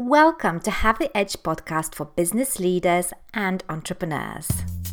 Welcome to Have the Edge podcast for business leaders and entrepreneurs.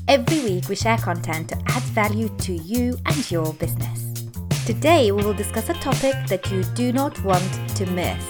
Every week, we share content to add value to you and your business. Today, we will discuss a topic that you do not want to miss.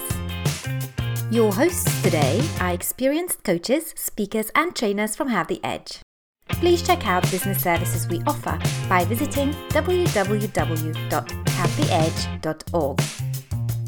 Your hosts today are experienced coaches, speakers, and trainers from Have the Edge. Please check out business services we offer by visiting www.havetheedge.org.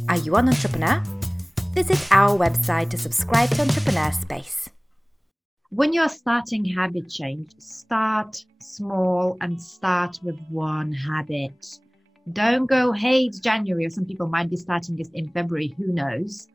Are you an entrepreneur? Visit our website to subscribe to Entrepreneur Space. When you're starting habit change, start small and start with one habit. Don't go, hey, it's January, or some people might be starting this in February, who knows.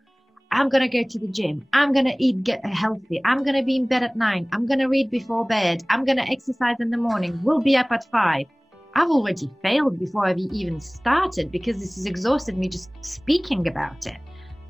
I'm going to go to the gym. I'm going to eat get healthy. I'm going to be in bed at nine. I'm going to read before bed. I'm going to exercise in the morning. We'll be up at five. I've already failed before I've even started because this has exhausted me just speaking about it.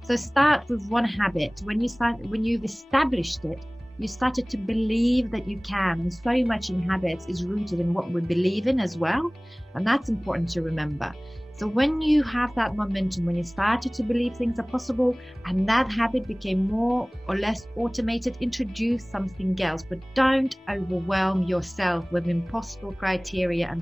So start with one habit. When you start, when you've established it, you started to believe that you can. And so much in habits is rooted in what we believe in as well. And that's important to remember. So when you have that momentum, when you started to believe things are possible and that habit became more or less automated, introduce something else, but don't overwhelm yourself with impossible criteria and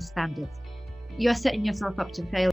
standards. You're setting yourself up to fail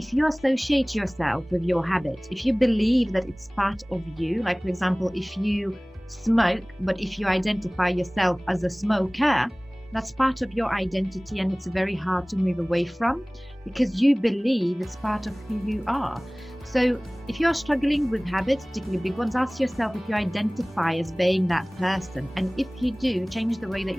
if you associate yourself with your habit, if you believe that it's part of you, like for example, if you smoke, but if you identify yourself as a smoker, that's part of your identity and it's very hard to move away from because you believe it's part of who you are. So if you're struggling with habits, particularly big ones, ask yourself if you identify as being that person. And if you do, change the way that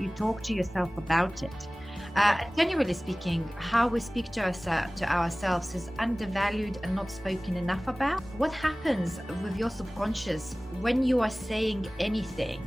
you talk to yourself about it. Uh, generally speaking, how we speak to, to ourselves is undervalued and not spoken enough about. What happens with your subconscious when you are saying anything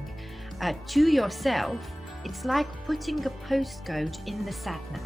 uh, to yourself? It's like putting a postcode in the sat nav.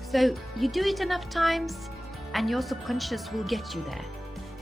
So you do it enough times, and your subconscious will get you there.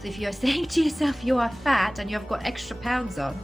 So if you're saying to yourself you are fat and you've got extra pounds on,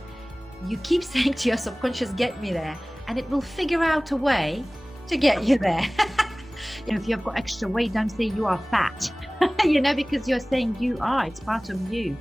you keep saying to your subconscious, "Get me there," and it will figure out a way to get you there. you know, if you've got extra weight, don't say you are fat, you know, because you're saying you are, it's part of you.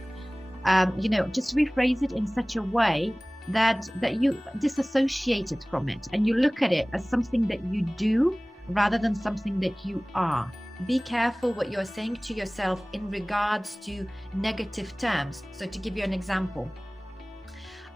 Um, you know, just rephrase it in such a way that that you disassociate it from it and you look at it as something that you do rather than something that you are. Be careful what you're saying to yourself in regards to negative terms. So, to give you an example,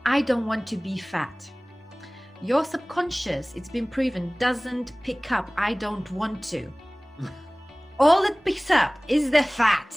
I don't want to be fat your subconscious, it's been proven, doesn't pick up, I don't want to. All it picks up is the fat.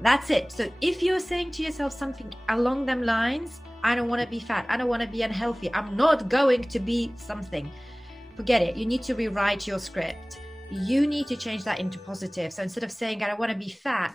That's it. So if you're saying to yourself something along them lines, I don't want to be fat, I don't want to be unhealthy, I'm not going to be something, forget it. You need to rewrite your script. You need to change that into positive. So instead of saying, I don't want to be fat,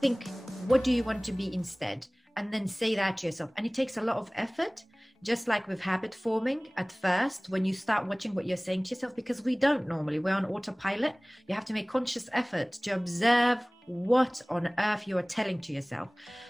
think, what do you want to be instead? And then say that to yourself. And it takes a lot of effort just like with habit forming at first when you start watching what you're saying to yourself because we don't normally we're on autopilot. You have to make conscious effort to observe what on earth you are telling to yourself.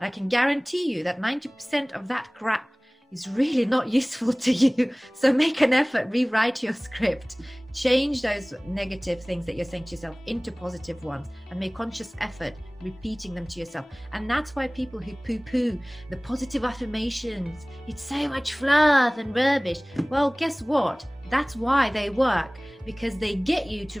I can guarantee you that 90% of that crap is really not useful to you. So make an effort rewrite your script. Change those negative things that you're saying to yourself into positive ones and make conscious effort repeating them to yourself. And that's why people who poo-poo the positive affirmations it's so much fluff and rubbish. Well guess what? That's why they work because they get you to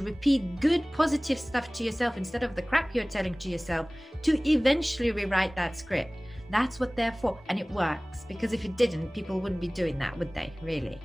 repeat good positive stuff to yourself instead of the crap you're telling to yourself to eventually rewrite that script that's what they're for and it works because if it didn't people wouldn't be doing that would they really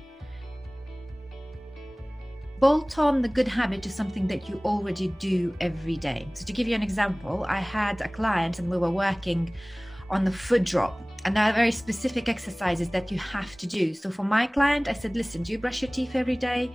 bolt on the good habit to something that you already do every day. So, to give you an example, I had a client and we were working on the foot drop, and there are very specific exercises that you have to do. So, for my client, I said, Listen, do you brush your teeth every day?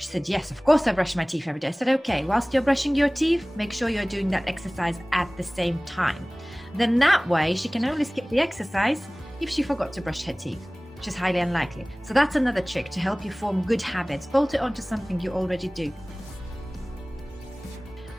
She said, Yes, of course I brush my teeth every day. I said, Okay, whilst you're brushing your teeth, make sure you're doing that exercise at the same time. Then that way, she can only skip the exercise if she forgot to brush her teeth which is highly unlikely. So that's another trick to help you form good habits. Bolt it onto something you already do.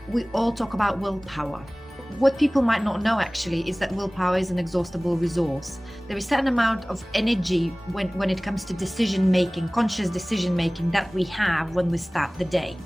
We all talk about willpower. What people might not know actually is that willpower is an exhaustible resource. There is a certain amount of energy when, when it comes to decision making, conscious decision making that we have when we start the day.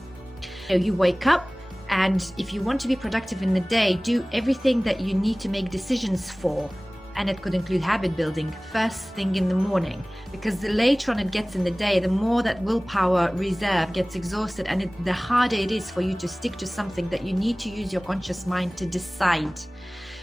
Know, you wake up, And if you want to be productive in the day, do everything that you need to make decisions for. And it could include habit building first thing in the morning. Because the later on it gets in the day, the more that willpower reserve gets exhausted, and it, the harder it is for you to stick to something that you need to use your conscious mind to decide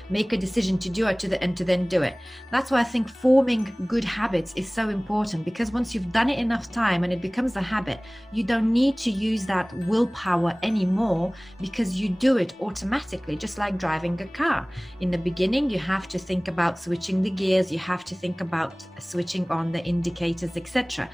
make a decision to do it to the and to then do it. That's why i think forming good habits is so important because once you've done it enough time and it becomes a habit you don't need to use that willpower anymore because you do it automatically just like driving a car. In the beginning you have to think about switching the gears you have to think about switching on the indicators etc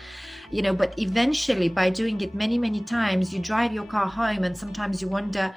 you know but eventually by doing it many many times you drive your car home and sometimes you wonder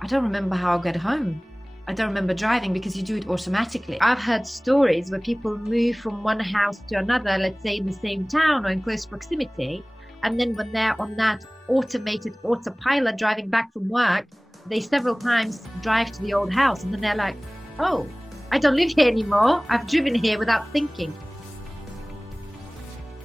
I don't remember how I got home. I don't remember driving because you do it automatically. I've heard stories where people move from one house to another, let's say in the same town or in close proximity. And then when they're on that automated autopilot driving back from work, they several times drive to the old house and then they're like, oh, I don't live here anymore. I've driven here without thinking.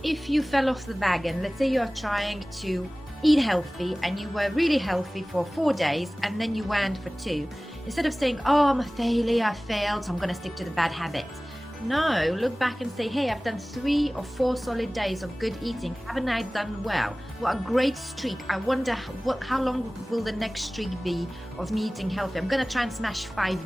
If you fell off the wagon, let's say you're trying to eat healthy and you were really healthy for four days and then you weren't for two Instead of saying, oh, I'm a failure, I failed, so I'm going to stick to the bad habits. No, look back and say, hey, I've done three or four solid days of good eating. Haven't I done well? What a great streak. I wonder what, how long will the next streak be of me eating healthy? I'm going to try and smash five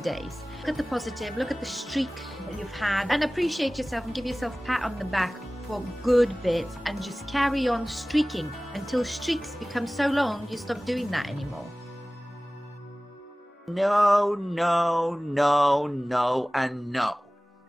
days. Look at the positive, look at the streak that you've had, and appreciate yourself and give yourself a pat on the back for good bits and just carry on streaking until streaks become so long you stop doing that anymore. No, no, no, no, and no.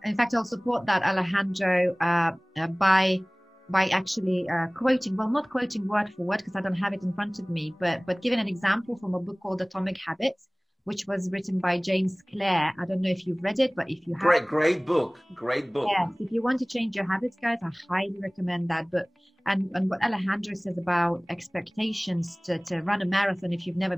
In fact, I'll support that, Alejandro, uh, uh, by by actually uh, quoting, well, not quoting word for word because I don't have it in front of me, but but giving an example from a book called Atomic Habits, which was written by James Clear. I don't know if you've read it, but if you have, great, great book, great book. Yes, if you want to change your habits, guys, I highly recommend that book. And and what Alejandro says about expectations to, to run a marathon if you've never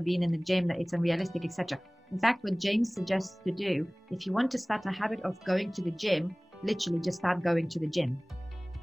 been in the gym, that it's unrealistic, etc. In fact, what James suggests to do, if you want to start a habit of going to the gym, literally just start going to the gym.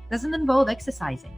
Doesn't involve exercising.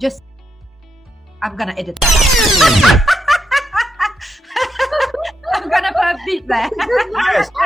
Just, I'm gonna edit that.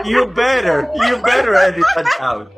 You better. You better edit that out.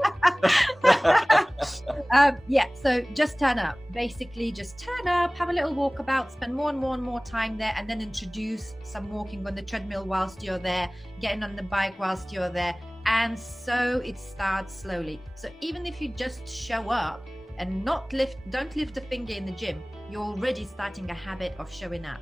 um, yeah, so just turn up. Basically, just turn up, have a little walkabout, spend more and more and more time there, and then introduce some walking on the treadmill whilst you're there, getting on the bike whilst you're there. And so it starts slowly. So even if you just show up and not lift, don't lift a finger in the gym, you're already starting a habit of showing up.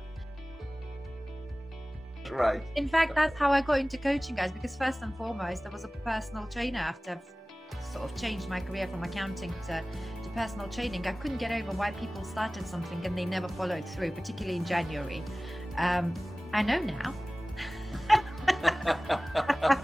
Right. In fact, that's how I got into coaching, guys, because first and foremost, I was a personal trainer after I've sort of changed my career from accounting to, to personal training, I couldn't get over why people started something and they never followed through, particularly in January. Um, I know now.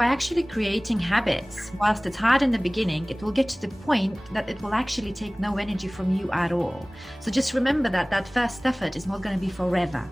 By actually creating habits, whilst it's hard in the beginning, it will get to the point that it will actually take no energy from you at all. So just remember that that first effort is not going to be forever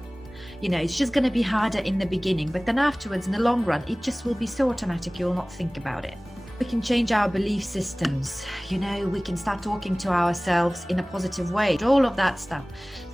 you know, it's just going to be harder in the beginning, but then afterwards, in the long run, it just will be so automatic you'll not think about it. We can change our belief systems, you know, we can start talking to ourselves in a positive way, all of that stuff.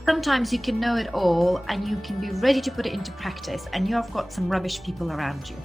Sometimes you can know it all and you can be ready to put it into practice, and you have got some rubbish people around you.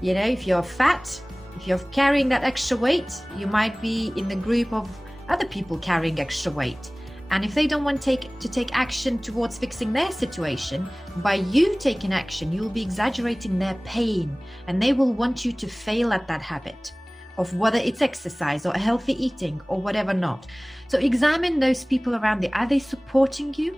You know, if you're fat, if you're carrying that extra weight, you might be in the group of other people carrying extra weight. And if they don't want take, to take action towards fixing their situation, by you taking action, you'll be exaggerating their pain and they will want you to fail at that habit of whether it's exercise or healthy eating or whatever not. So examine those people around you. Are they supporting you?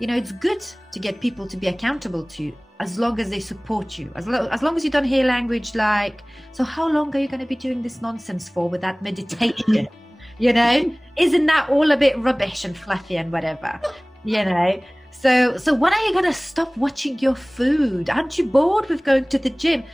You know, it's good to get people to be accountable to as long as they support you. As, lo- as long as you don't hear language like, so how long are you going to be doing this nonsense for with that meditation? you know? Isn't that all a bit rubbish and fluffy and whatever? You know? So so when are you going to stop watching your food? Aren't you bored with going to the gym?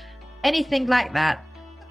Anything like that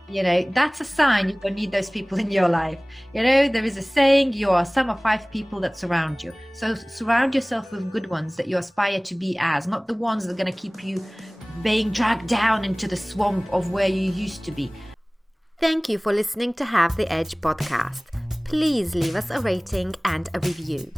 you know that's a sign you don't need those people in your life. You know there is a saying you are sum of five people that surround you. So surround yourself with good ones that you aspire to be as not the ones that are going to keep you being dragged down into the swamp of where you used to be. Thank you for listening to have the edge podcast. Please leave us a rating and a review.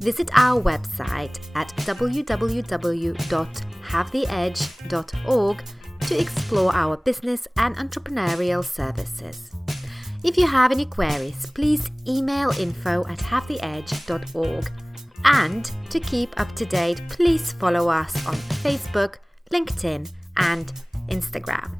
visit our website at www.havetheedge.org to explore our business and entrepreneurial services. If you have any queries, please email info at havetheedge.org. And to keep up to date, please follow us on Facebook, LinkedIn, and Instagram.